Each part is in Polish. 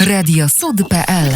Radiosud.pl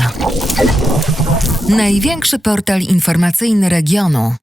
Największy portal informacyjny regionu.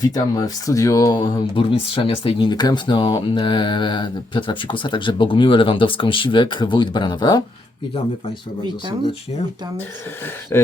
Witam w studiu burmistrza miasta i gminy Kępno e, Piotra Psikusa, także Bogumiłę Lewandowską-Siwek, wójt Baranowa. Witamy Państwa bardzo Witam, serdecznie. witamy serdecznie.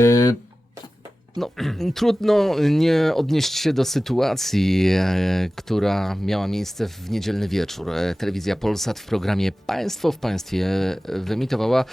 No, trudno nie odnieść się do sytuacji, e, która miała miejsce w niedzielny wieczór. E, Telewizja Polsat w programie Państwo w Państwie wyemitowała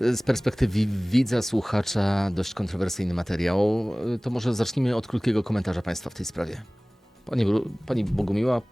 e, z perspektywy widza, słuchacza dość kontrowersyjny materiał. To może zacznijmy od krótkiego komentarza Państwa w tej sprawie. Pani, pani Bogumiła,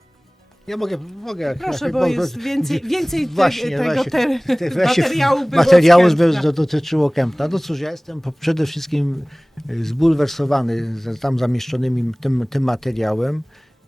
Ja mogę, mogę Proszę, bo jest więcej, więcej te, Właśnie, tego właśnie. te, Te- właśnie materiału było materiału do- dotyczyło Kępna. No cóż, ja jestem po- przede wszystkim y, zbulwersowany z- tam zamieszczonymi tym, tym materiałem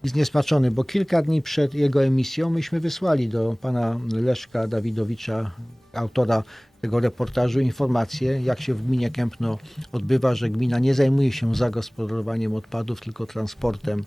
i zniesmaczony, bo kilka dni przed jego emisją myśmy wysłali do pana Leszka Dawidowicza, autora tego reportażu, informację, jak się w gminie Kępno odbywa, że gmina nie zajmuje się zagospodarowaniem odpadów, tylko transportem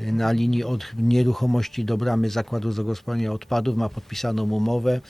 y, na linii od nieruchomości do bramy zakładu zagospodarowania odpadów. Ma podpisaną umowę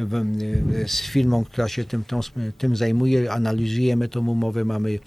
y, z firmą, która się tym, tą, tym zajmuje. Analizujemy tą umowę, mamy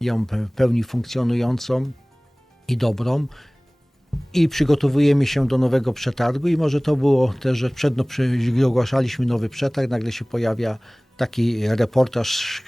ją w pełni funkcjonującą i dobrą. I przygotowujemy się do nowego przetargu i może to było też, że przed, no, przy, gdy ogłaszaliśmy nowy przetarg, nagle się pojawia taki reportaż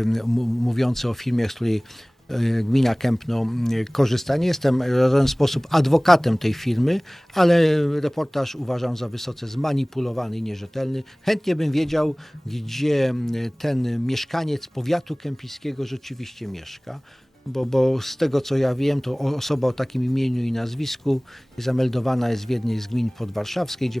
mówiący o firmie, z której y, gmina Kępno korzysta. Nie jestem w żaden sposób adwokatem tej firmy, ale reportaż uważam za wysoce zmanipulowany i nierzetelny. Chętnie bym wiedział, gdzie ten mieszkaniec powiatu kępińskiego rzeczywiście mieszka. Bo, bo z tego co ja wiem, to osoba o takim imieniu i nazwisku zameldowana jest w jednej z gmin podwarszawskiej, gdzie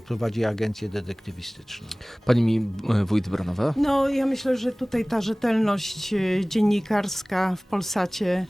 prowadzi agencję detektywistyczną. pani mi e, wójt Baranowa. No, ja myślę, że tutaj ta rzetelność e, dziennikarska w Polsacie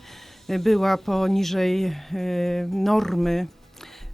e, była poniżej normy,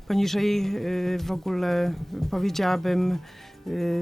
poniżej w ogóle powiedziałabym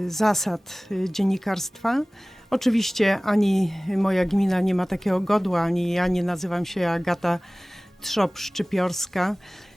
zasad dziennikarstwa. Oczywiście ani moja gmina nie ma takiego godła, ani ja nie nazywam się Agata Trzop-Szczypiorska,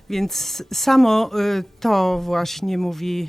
więc samo y, to właśnie mówi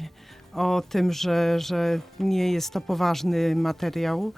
o tym, że, że nie jest to poważny materiał.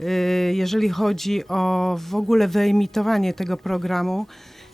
Y, Jeżeli chodzi o w ogóle wyemitowanie tego programu,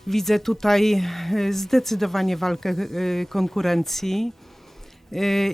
widzę tutaj y, zdecydowanie walkę konkurencji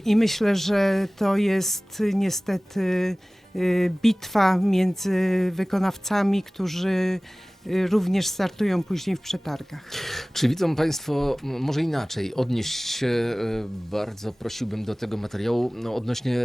i myślę, że to jest niestety bitwa między wykonawcami, którzy y, również startują później w przetargach. Czy widzą Państwo, może inaczej, odnieść się, e, bardzo prosiłbym do tego materiału no, odnośnie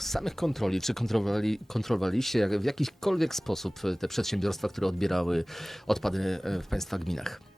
samych kontroli. Czy kontrolowali, kontrolowaliście w jakikolwiek sposób te przedsiębiorstwa, które odbierały odpady w Państwa gminach?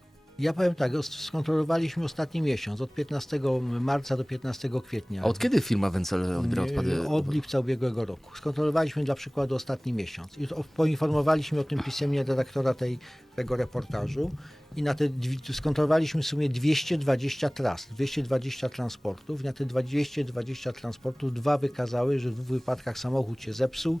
Ja powiem tak, skontrolowaliśmy ostatni miesiąc, od 15 marca do 15 kwietnia. A od kiedy firma Wencel odbiera odpady? Od lipca ubiegłego roku. Skontrolowaliśmy dla przykładu ostatni miesiąc i poinformowaliśmy o tym pisemnie redaktora tej, tego reportażu i na te skontrolowaliśmy w sumie 220 tras, 220 transportów. Na te 220 transportów dwa wykazały, że w dwóch wypadkach samochód się zepsuł,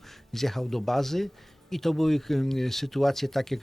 zjechał do bazy i to były sytuacje takie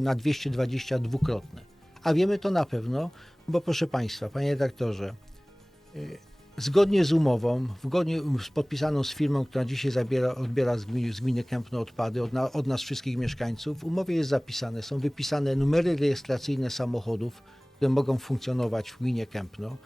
na 220 dwukrotne. A wiemy to na pewno, bo proszę Państwa, Panie redaktorze, Zgodnie z umową, zgodnie z podpisaną z firmą, która dzisiaj zabiera, odbiera z gminy, z gminy Kępno odpady od, na, od nas wszystkich mieszkańców, w umowie jest zapisane, są wypisane numery rejestracyjne samochodów, które mogą funkcjonować w gminie Kępno.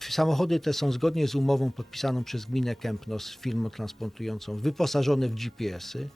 Samochody te są zgodnie z umową podpisaną przez gminę Kępno z firmą transportującą wyposażone w GPS-y.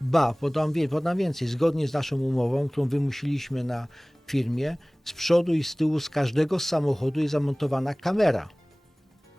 Ba, podam, podam więcej, zgodnie z naszą umową, którą wymusiliśmy na firmie, z przodu i z tyłu z każdego samochodu jest zamontowana kamera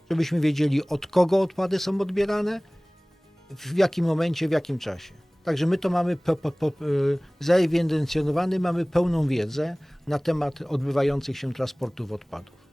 żebyśmy wiedzieli od kogo odpady są odbierane, w jakim momencie, w jakim czasie. Także my to mamy po, zaewidencjonowane, mamy pełną wiedzę na temat odbywających się transportów odpadów.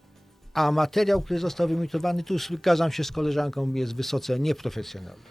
A materiał, który został wyemitowany, tu zgadzam się z koleżanką, jest wysoce nieprofesjonalny.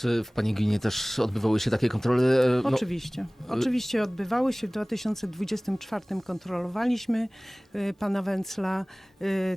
Czy w Pani gminie też odbywały się takie kontrole? E, No, Oczywiście. Oczywiście odbywały się w 2024 kontrolowaliśmy y, pana Węcla.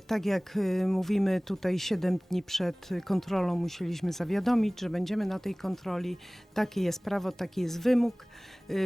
Tak jak mówimy tutaj 7 dni przed kontrolą musieliśmy zawiadomić, że będziemy na tej kontroli. Takie jest prawo, taki jest wymóg.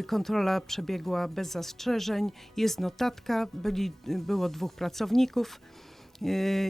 Kontrola przebiegła bez zastrzeżeń. Jest notatka, byli, było dwóch pracowników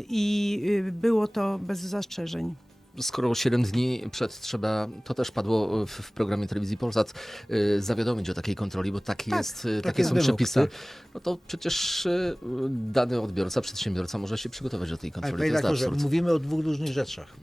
i było to bez zastrzeżeń. Skoro 7 dni przed trzeba, to też padło w, w programie telewizji Polsat, y, zawiadomić o takiej kontroli, bo taki Tak, jest, taki takie jest są wymóg, przepisy, tak. no to przecież y, dany odbiorca, przedsiębiorca może się przygotować do tej Ale kontroli. panie To jest mówimy o dwóch różnych rzeczach.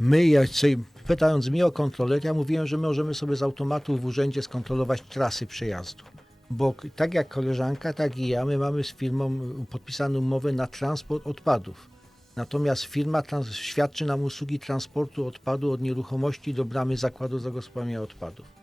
My, jak sobie, pytając mnie o kontrolę, ja mówiłem, że możemy sobie z automatu w urzędzie skontrolować trasy przejazdu. Bo tak jak koleżanka, tak i ja, my mamy z firmą podpisaną umowę na transport odpadów. Natomiast firma trans- świadczy nam usługi transportu odpadu od nieruchomości do bramy zakładu zagospodarowania odpadów.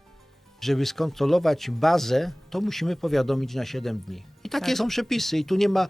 Żeby skontrolować bazę, to musimy powiadomić na 7 dni. I takie Tak. są przepisy. I tu nie ma,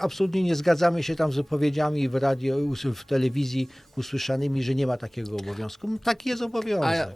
absolutnie nie zgadzamy się tam z wypowiedziami w radio, w telewizji usłyszanymi, że nie ma takiego obowiązku. Taki jest A obowiązek.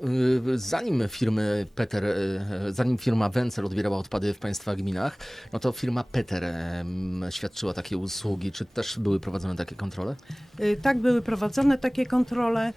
y, zanim firmy Peter, y, zanim firma Wencel odbierała odpady w państwa gminach, no to firma Peter świadczyła takie usługi. Czy też były prowadzone takie kontrole? Y, Tak były prowadzone takie kontrole.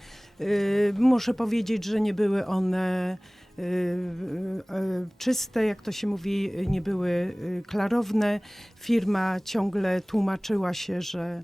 Muszę powiedzieć, że nie były one czyste, jak to się mówi, y, nie były y, klarowne. Firma ciągle tłumaczyła się, że,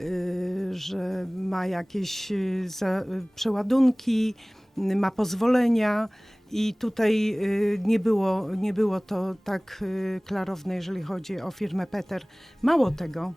y, że ma jakieś y, y, przeładunki, y, ma pozwolenia. I tutaj y, nie było, nie było to tak y, klarowne, jeżeli chodzi o firmę Peter. Mało tego,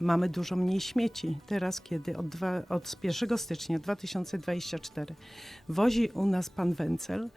mamy dużo mniej śmieci. Teraz, kiedy od, dwa, od 1 stycznia 2024 wozi u nas pan Wencel,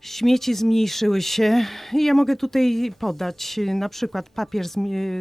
śmieci zmniejszyły się. Ja mogę tutaj podać y, na przykład papier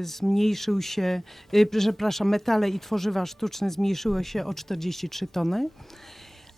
zmniejszył się, y, przepraszam, metale i tworzywa sztuczne zmniejszyły się o 43 tony.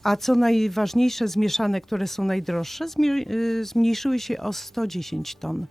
A co najważniejsze, zmieszane, które są najdroższe, y, zmniejszyły się o 110 ton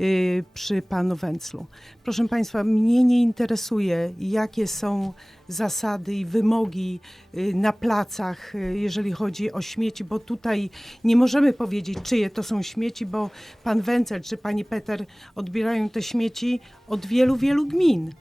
y, przy panu Węclu. Proszę Państwa, mnie nie interesuje, jakie są zasady i wymogi y, na placach, jeżeli chodzi o śmieci, bo tutaj nie możemy powiedzieć, czyje to są śmieci, bo pan Węcel czy pani Peter odbierają te śmieci od wielu, wielu gmin.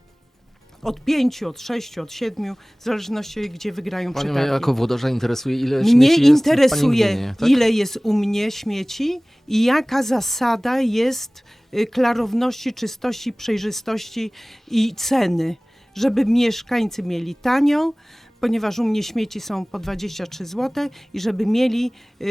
Od pięciu, od sześciu, od siedmiu, w zależności gdzie wygrają Panią przetargi. jako włodarza interesuje, ile Mnie śmieci jest w pani interesuje, gminie, tak? ile jest u mnie śmieci i jaka zasada jest y, klarowności, czystości, przejrzystości i ceny, żeby mieszkańcy mieli tanio, ponieważ u mnie śmieci są po 23 zł i żeby mieli y,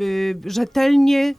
y, rzetelnie,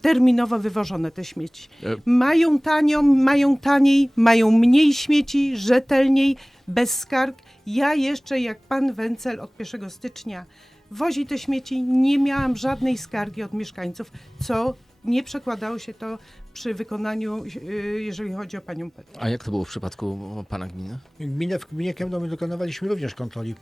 terminowo wywożone te śmieci. E, Mają tanio, mają taniej, mają mniej śmieci, rzetelniej, bez skarg. Ja jeszcze, jak pan Wencel od 1 stycznia wozi te śmieci, nie miałam żadnej skargi od mieszkańców, co nie przekładało się to przy wykonaniu, y, jeżeli chodzi o panią Petr. A jak to było w przypadku pana gminy? Gminę, w gminie Kępno my dokonywaliśmy również kontroli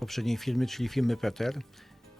poprzedniej firmy, czyli firmy Peter.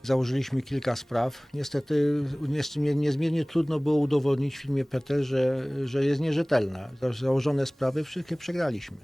Założyliśmy kilka spraw. Niestety niestety nie- niezmiernie trudno było udowodnić firmie Peter, że, że jest nierzetelna. Za- Założone sprawy wszystkie przegraliśmy.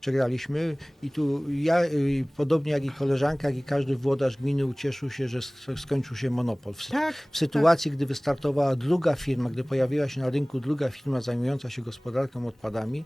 Przegraliśmy i tu ja, y, podobnie jak i koleżanka, jak i każdy włodarz gminy ucieszył się, że sk- skończył się monopol. W, Tak, w sytuacji, gdy wystartowała druga firma, gdy pojawiła się na rynku druga firma zajmująca się gospodarką odpadami,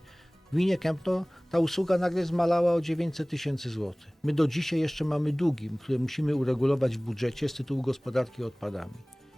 gminie Kępno ta usługa nagle zmalała o 900 tysięcy złotych. My do dzisiaj jeszcze mamy długi, które musimy uregulować w budżecie z tytułu gospodarki odpadami.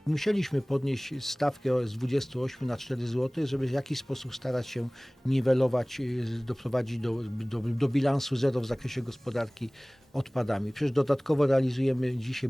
Musieliśmy podnieść stawkę z 28 na 4 zł, żeby w jakiś sposób starać się niwelować, y, doprowadzić do, do, do bilansu zero w zakresie gospodarki odpadami. Przecież dodatkowo realizujemy dzisiaj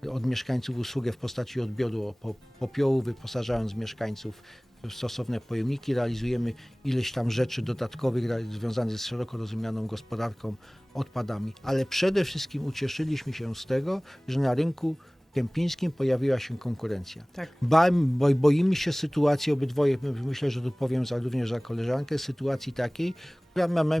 od mieszkańców usługę w postaci odbioru po- popiołu, wyposażając mieszkańców stosowne pojemniki. Realizujemy ileś tam rzeczy dodatkowych związanych z szeroko rozumianą gospodarką odpadami. Ale przede wszystkim ucieszyliśmy się z tego, że na rynku kępińskim pojawiła się konkurencja. tak. Ba, bo, boimy się sytuacji, obydwoje, myślę, że tu powiem za, również za koleżankę, sytuacji takiej, która ma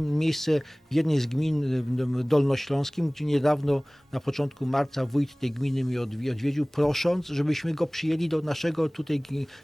miejsce w jednej z gmin y, dolnośląskim, gdzie niedawno na początku marca wójt tej gminy odwi- odwiedził, prosząc, żebyśmy go przyjęli do naszego tutaj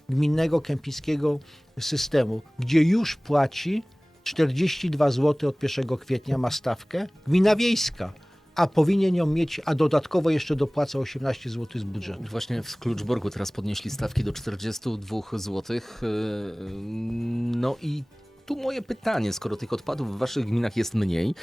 gminnego, kępińskiego systemu, gdzie już płaci 42 zł od 1 kwietnia ma stawkę, gmina wiejska, a powinien ją mieć, a dodatkowo jeszcze dopłaca 18 zł z budżetu. Właśnie w Kluczborgu teraz podnieśli stawki do 42 zł. No i tu moje pytanie, skoro tych odpadów w waszych gminach jest mniej,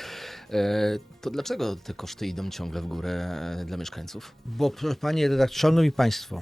e, to dlaczego te koszty idą ciągle w górę e, dla mieszkańców? Bo panie redaktorze, szanowni państwo,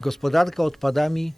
gospodarka odpadami,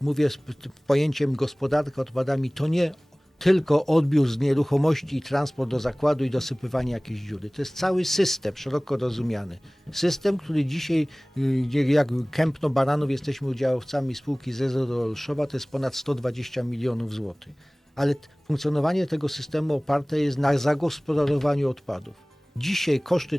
mówię z pojęciem gospodarka odpadami, to nie tylko odbiór z nieruchomości i transport do zakładu i dosypywanie jakiejś dziury. To jest cały system szeroko rozumiany. System, który dzisiaj, y, jak Kępno Baranów jesteśmy udziałowcami spółki Zezo do Olszowa, to jest ponad 120 milionów złotych. Ale funkcjonowanie tego systemu oparte jest na zagospodarowaniu odpadów. Dzisiaj koszty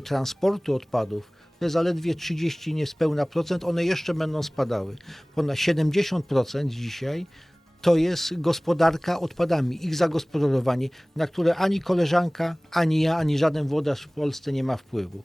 transportu odpadów to jest zaledwie 30 niespełna procent, one jeszcze będą spadały. Ponad 70% dzisiaj to jest gospodarka odpadami, ich zagospodarowanie, na które ani koleżanka, ani ja, ani żaden włodarz w Polsce nie ma wpływu.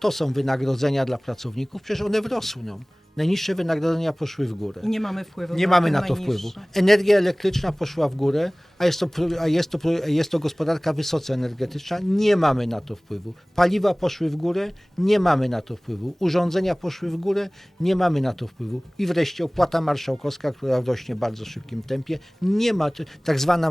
To są wynagrodzenia dla pracowników, przecież one wrosną. Najniższe wynagrodzenia poszły w górę. Nie mamy wpływu. Nie mamy te na to najniższe. wpływu. Energia elektryczna poszła w górę, a jest to, a jest to, jest to gospodarka wysoce energetyczna. Nie mamy na to wpływu. Paliwa poszły w górę, nie mamy na to wpływu. Urządzenia poszły w górę, nie mamy na to wpływu. I wreszcie opłata marszałkowska, która rośnie w bardzo szybkim tempie. Nie ma, tak zwana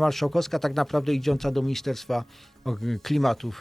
marszałkowska, tak naprawdę idąca do Ministerstwa Klimatu.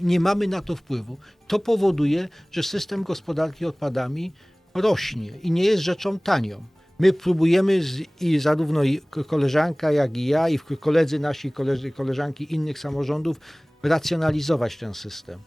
Nie mamy na to wpływu. To powoduje, że system gospodarki odpadami rośnie i nie jest rzeczą tanią. My próbujemy z, i zarówno koleżanka, jak i ja, i koledzy nasi, koleży, koleżanki innych samorządów racjonalizować ten system.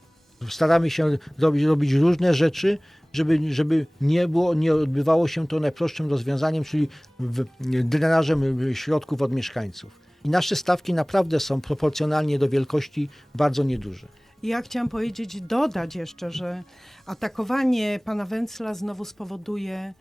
Staramy się robić, robić różne rzeczy, żeby, żeby nie, było, nie odbywało się to najprostszym rozwiązaniem, czyli w, drenażem środków od mieszkańców. I nasze stawki naprawdę są proporcjonalnie do wielkości bardzo nieduże. Ja chciałam powiedzieć, dodać jeszcze, że atakowanie pana Węcla znowu spowoduje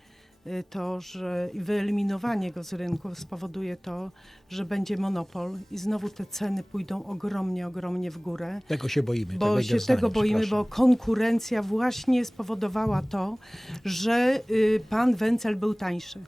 y, to, że wyeliminowanie go z rynku spowoduje to, że będzie monopol i znowu te ceny pójdą ogromnie, ogromnie w górę. Tego się boimy. Bo tak się zdanie, tego boimy, bo konkurencja właśnie spowodowała to, że y, pan Wencel był tańszy.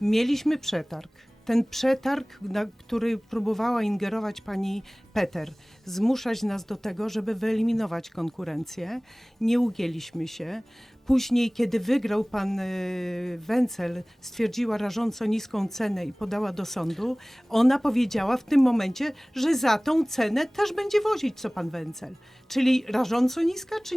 Mieliśmy przetarg. Ten przetarg, na który próbowała ingerować pani Peter, zmuszać nas do tego, żeby wyeliminować konkurencję. Nie ugięliśmy się. Później, kiedy wygrał pan y, Wencel, stwierdziła rażąco niską cenę i podała do sądu, ona powiedziała w tym momencie, że za tą cenę też będzie wozić co pan Wencel. Czyli rażąco niska, czy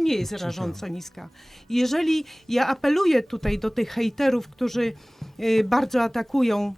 nie jest rażąco niska? Jeżeli ja apeluję tutaj do tych hejterów, którzy y, bardzo atakują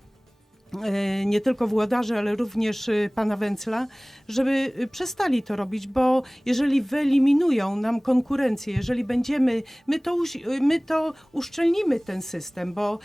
nie tylko włodarzy, ale również y, pana Węcla, żeby y, przestali to robić, bo jeżeli wyeliminują nam konkurencję, jeżeli będziemy, my to, my to uszczelnimy ten system, bo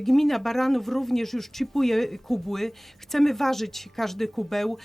gmina Baranów również już chipuje kubły, chcemy ważyć każdy kubeł.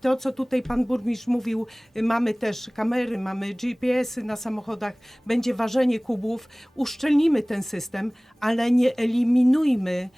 To, co tutaj pan burmistrz mówił, mamy też kamery, mamy GPS-y na samochodach, będzie ważenie kubłów, uszczelnimy ten system, ale nie eliminujmy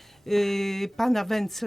pana Węcla,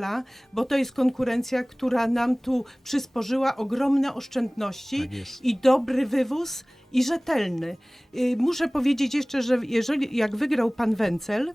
bo to jest konkurencja, która nam tu przysporzyła ogromne oszczędności Tak i dobry wywóz i rzetelny. Y, muszę powiedzieć jeszcze, że jeżeli jak wygrał pan Węcel,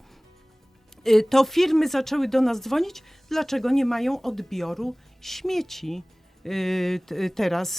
y, to firmy zaczęły do nas dzwonić, dlaczego nie mają odbioru śmieci y, teraz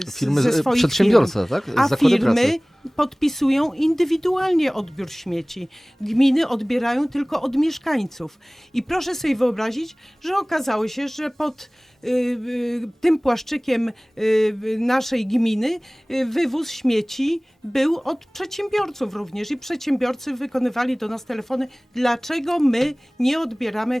z- Firmy, ze swoich przedsiębiorca, tak? a firmy pracy. Podpisują indywidualnie odbiór śmieci. Gminy odbierają tylko od mieszkańców. I proszę sobie wyobrazić, że okazało się, że pod y, y, tym płaszczykiem y, naszej gminy wywóz śmieci był od przedsiębiorców również. I przedsiębiorcy wykonywali do nas telefony, dlaczego my nie odbieramy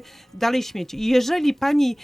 dalej śmieci. I jeżeli pani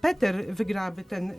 Peter wygrałaby ten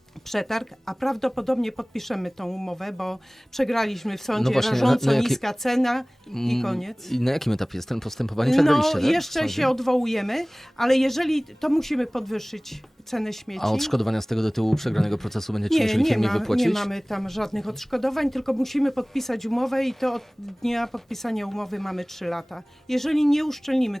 przetarg, a prawdopodobnie podpiszemy tą umowę, bo przegraliśmy w sądzie No właśnie, na- rażąco na jakie- niska cena i Mm, koniec. I na jakim etapie jest ten postępowanie? No, tak? Jeszcze się odwołujemy, ale jeżeli, to musimy podwyższyć cenę śmieci. A odszkodowania z tego tytułu przegranego procesu będziecie nie, musieli nie, firmie ma, wypłacić? nie mamy tam żadnych odszkodowań, tylko musimy podpisać umowę i to od dnia podpisania umowy mamy 3 lata. Jeżeli nie uszczelnimy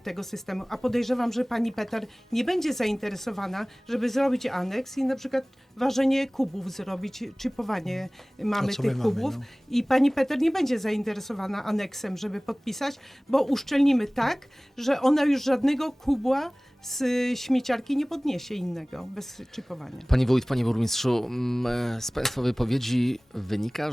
tego systemu, a podejrzewam, że pani Peter nie będzie zainteresowana, żeby zrobić aneks i na przykład ważenie kubów zrobić, chipowanie mamy A co my tych mamy, kubów no? i pani Peter nie będzie zainteresowana aneksem, żeby podpisać, bo uszczelnimy tak, że ona już żadnego kubła z śmieciarki nie podniesie innego, bez chipowania. Panie wójt, panie burmistrzu, mm, e, z państwa wypowiedzi wynika,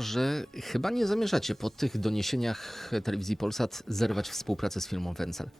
że chyba nie zamierzacie po tych doniesieniach telewizji Polsat zerwać współpracę z firmą Wencel.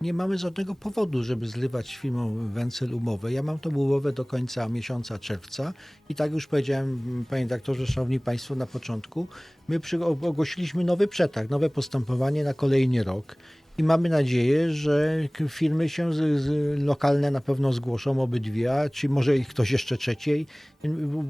Nie mamy żadnego powodu, żeby zrywać z firmą Wencel umowę. Ja mam tą umowę do końca miesiąca czerwca i tak już powiedziałem, m, panie doktorze, szanowni państwo, na początku, my ogłosiliśmy nowy przetarg, nowe postępowanie na kolejny rok i mamy nadzieję, że firmy się z, z lokalne na pewno zgłoszą obydwie, czy może ich ktoś jeszcze trzeciej.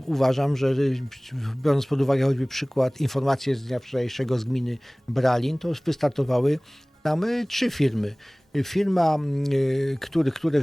Uważam, że y, biorąc pod uwagę choćby przykład informacje z dnia wczorajszego z gminy Bralin, to wystartowały tam y, trzy firmy. Firma, y, który, które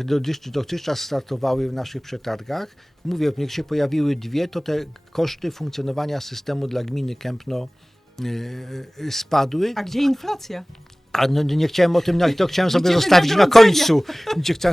dotychczas- startowały w naszych przetargach, mówię, jak się pojawiły dwie, to te koszty funkcjonowania systemu dla gminy Kępno spadły. A gdzie inflacja? A no, nie chciałem o tym, to chciałem sobie zostawić na końcu.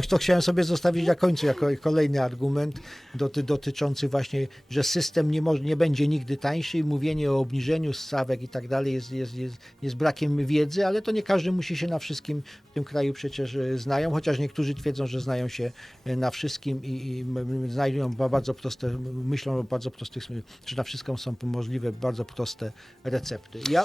To chciałem sobie zostawić na końcu jako kolejny argument doty, dotyczący właśnie, że system nie, może, nie będzie nigdy tańszy i mówienie o obniżeniu stawek i tak dalej jest, jest, jest, jest brakiem wiedzy, ale to nie każdy musi się na wszystkim w tym kraju przecież e, znają, chociaż niektórzy twierdzą, że znają się e, na wszystkim i, i znajdują ba- bardzo proste, myślą o bardzo prostych, że na wszystko są możliwe bardzo proste recepty. Ja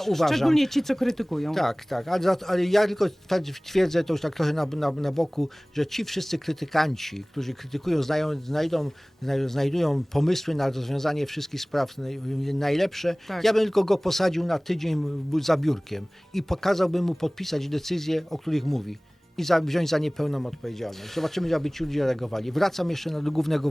uważam, Szczególnie ci, co krytykują. tak, tak, za- ale ja tylko twa- twierdzę to już tak trochę na, na, na boku, że ci wszyscy krytykanci, którzy krytykują, znają, znajdą, znaj- znajdują pomysły na rozwiązanie wszystkich spraw naj, najlepsze, Tak. ja bym tylko go posadził na tydzień za biurkiem i pokazałbym mu podpisać decyzje, o których mówi. I za, wziąć za nie pełną odpowiedzialność. Zobaczymy, jakby ci ludzie reagowali. Wracam jeszcze do głównego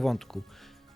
wątku.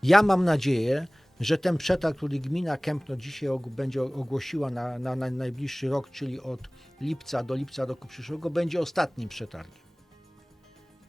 Ja mam nadzieję, że ten przetarg, który gmina Kępno dzisiaj będzie ogłosiła na, na, na najbliższy rok, czyli od lipca do lipca roku przyszłego, będzie ostatnim przetargiem.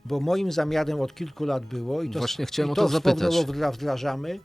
Bo moim zamiarem od kilku lat było i to, Właśnie chciałem i o to zapytać. wdrażamy,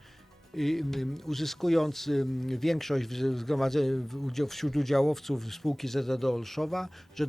uzyskując większość w- wśród udziałowców spółki ZZD Olszowa, że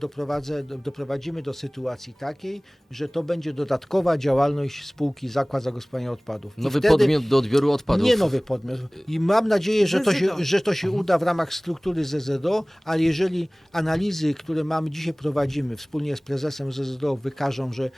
doprowadzimy do sytuacji takiej, że to będzie dodatkowa działalność spółki Zakład Zagospodarowania Odpadów. I Nowy wtedy- podmiot do odbioru odpadów. nie nowy podmiot. I mam nadzieję, że to się, że to się Mhm. uda w ramach struktury ZZO, ale jeżeli analizy, które mamy dzisiaj prowadzimy wspólnie z prezesem ZZO wykażą, że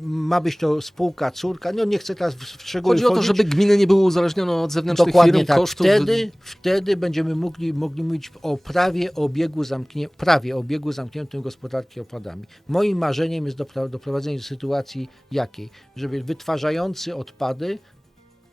ma być to spółka córka, no nie chcę teraz w szczegóły Chodzi o to, wchodzić. żeby gminy nie były uzależnione od zewnętrznych Dokładnie firm, tak. kosztów. Wtedy, wtedy będziemy mogli, mogli mówić o prawie obiegu, zamknię, prawie obiegu zamkniętym gospodarki opadami. Moim marzeniem jest dopra- doprowadzenie do sytuacji jakiej? Żeby wytwarzający odpady,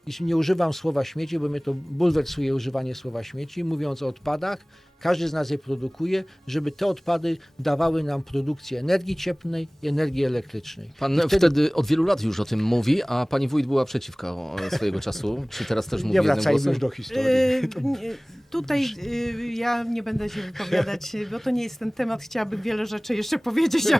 jeśli nie używam słowa śmieci, bo mnie to bulwersuje używanie słowa śmieci, mówiąc o odpadach, każdy z nas je produkuje, żeby te odpady dawały nam produkcję energii cieplnej i energii elektrycznej. Pan I wtedy... od wielu lat już o tym mówi, a pani wójt była przeciwko e, swojego czasu. Czy teraz też mówi nie wracajmy głosem? już do historii. Tutaj y, ja nie będę się wypowiadać, y, bo to nie jest ten temat. Chciałabym wiele rzeczy jeszcze powiedzieć a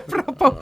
propos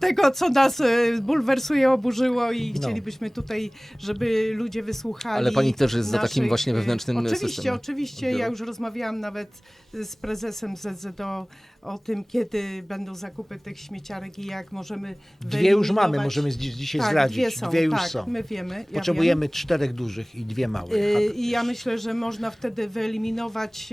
tego, co nas y, bulwersuje, oburzyło i No. chcielibyśmy tutaj, żeby ludzie wysłuchali. Ale pani też jest za naszych, takim właśnie y, wewnętrznym Oczywiście, systemem oczywiście. Ja już rozmawiałam nawet z prezesem ZZO o tym, kiedy będą zakupy tych śmieciarek i jak możemy Dwie już mamy, możemy dzi- dzisiaj tak, zdradzić. Dwie, są, już tak, są. My wiemy. ja wiem. Potrzebujemy czterech dużych i dwie małe. Y, I ja myślę, że można wtedy wyeliminować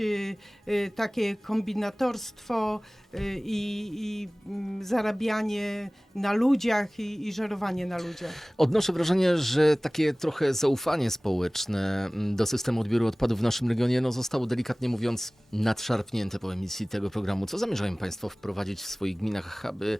y, y, takie kombinatorstwo i, i mm, zarabianie na ludziach i, i żerowanie na ludziach. Odnoszę wrażenie, że takie trochę zaufanie społeczne mm, do systemu odbioru odpadów w naszym regionie no, zostało delikatnie mówiąc nadszarpnięte po emisji tego programu. Co zamierzają Państwo wprowadzić w swoich gminach, aby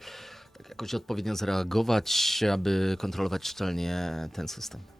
tak jakoś odpowiednio zareagować, aby kontrolować szczelnie ten system?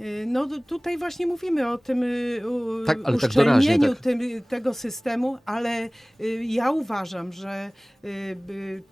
Y, No tu- tutaj właśnie mówimy o tym y, Tak, ale tak uszczelnieniu tak. tym, tego systemu, ale y, ja uważam, że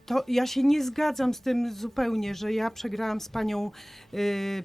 to ja się nie zgadzam z tym zupełnie, że ja przegrałam z panią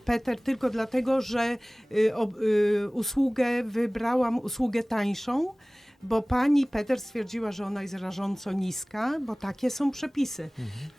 Peter tylko dlatego, że usługę wybrałam usługę tańszą. Bo pani Peter stwierdziła, że ona jest rażąco niska, bo takie są przepisy.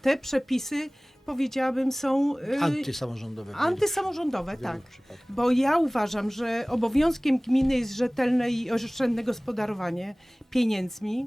Te przepisy, powiedziałabym, są Antysamorządowe. antysamorządowe, tak. przypadkach. Bo ja uważam, że obowiązkiem gminy jest rzetelne i oszczędne gospodarowanie pieniędzmi.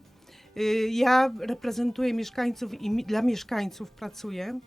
Y, Ja reprezentuję mieszkańców i dla mieszkańców pracuję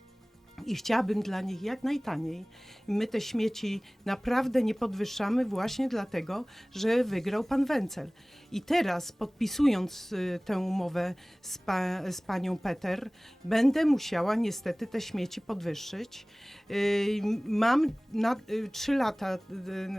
i chciałabym dla nich jak najtaniej. My te śmieci naprawdę nie podwyższamy właśnie dlatego, że wygrał pan Wencel. I teraz podpisując y, tę umowę z, pa, z panią Peter, będę musiała niestety te śmieci podwyższyć. Y, Mam na, y, trzy lata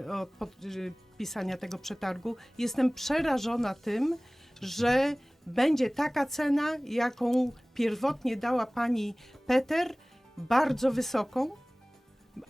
y, od podpisania tego przetargu. Jestem przerażona tym, że będzie taka cena, jaką pierwotnie dała pani Peter, bardzo wysoką,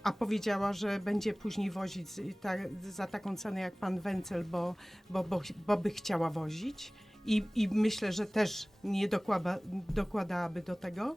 a powiedziała, że będzie później wozić ta, za taką cenę jak pan Wencel, bo, bo, bo, bo by chciała wozić. i, i myślę, że też nie dokłada, dokładałaby do tego.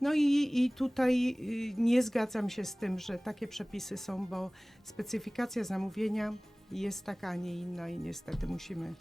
No i, i tutaj y, nie zgadzam się z tym, że takie przepisy są, bo specyfikacja zamówienia jest taka, a nie inna i niestety musimy.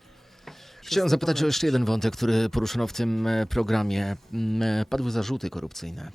Chciałem zapytać o jeszcze jeden wątek, który poruszono w tym e, programie. Mm, e, Padły zarzuty korupcyjne.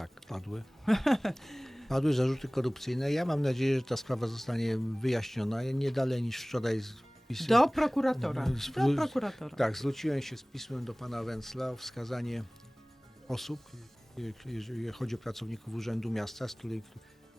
Tak, padły. Padły zarzuty korupcyjne. Ja mam nadzieję, że ta sprawa zostanie wyjaśniona nie dalej niż wczoraj. Z pism- Do prokuratora. Z- Do prokuratora. Tak, zwróciłem się z pismem do pana Węcla o wskazanie osób, jeżeli chodzi o pracowników Urzędu Miasta, z których,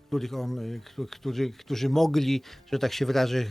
których on, któ- którzy, którzy mogli, że tak się wyrażę,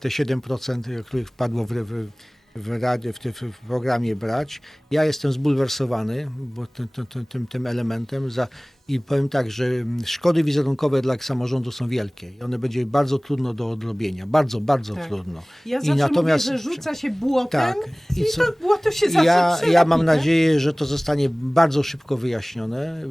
te 7%, y, których wpadło w, w, w, radzie, w, tym- w programie brać. Ja jestem zbulwersowany bo tym, tym, tym, tym, elementem za, i powiem tak, że mm, szkody wizerunkowe dla samorządu są wielkie i one będzie bardzo trudno do odrobienia. Bardzo, bardzo Tak. trudno. Ja I natomiast- mówię, że rzuca się błotem Tak. i, co- to błoto się zawsze ja, ja mam tak? nadzieję, że to zostanie bardzo szybko wyjaśnione.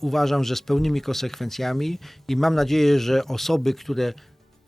Uważam, że z pełnymi konsekwencjami i mam nadzieję, że osoby, które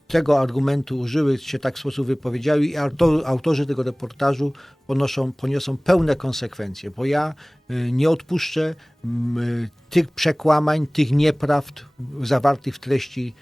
tego argumentu użyły, się tak w sposób wypowiedziały i autor, autorzy tego reportażu ponoszą, poniosą pełne konsekwencje, bo ja y, nie odpuszczę mm, y, tych przekłamań, tych nieprawd zawartych w treści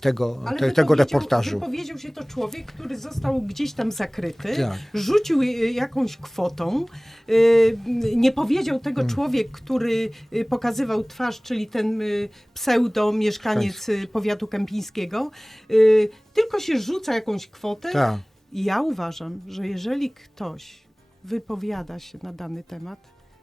tego, Ale te, tego reportażu. Wypowiedział się to człowiek, który został gdzieś tam zakryty, Tak. rzucił y, jakąś kwotą. y, Nie powiedział tego Hmm. człowiek, który y, pokazywał twarz, czyli ten y, pseudo mieszkaniec y, powiatu kępińskiego, y, tylko się rzuca jakąś kwotę. Tak. Ja uważam, że jeżeli ktoś wypowiada się na dany temat,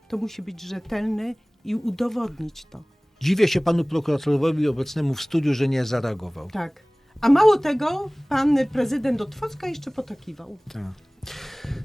to musi być rzetelny i udowodnić to. Dziwię się panu prokuratorowi obecnemu w studiu, że nie zareagował. Tak. A mało tego, pan prezydent Otwocka jeszcze potakiwał. Tak.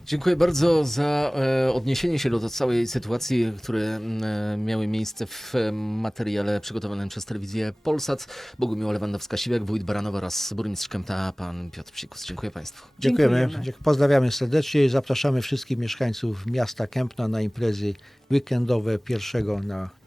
Dziękuję bardzo za e, odniesienie się do całej sytuacji, które e, miały miejsce w e, materiale przygotowanym przez telewizję Polsat. Bogumiła Lewandowska-Siwek, wójt Baranowa oraz burmistrz Kępta, pan Piotr Psikus. Dziękuję Państwu. Dziękujemy. Pozdrawiamy serdecznie i zapraszamy wszystkich mieszkańców miasta Kępna na imprezy weekendowe pierwszego na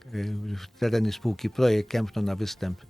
tereny spółki Projekt Kępno na występ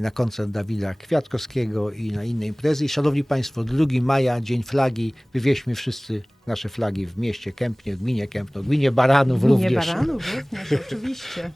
na koncert Dawida Kwiatkowskiego i na inne imprezy. I szanowni Państwo, 2 maja, Dzień Flagi. Wywieźmy wszyscy nasze flagi w mieście Kępnie, w gminie Kępno, w gminie Baranów Nie również. baranów również, oczywiście.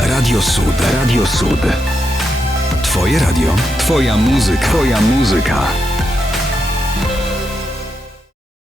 Radio Sud. Radio Sud. Twoje radio. Twoja muzyka. Twoja muzyka.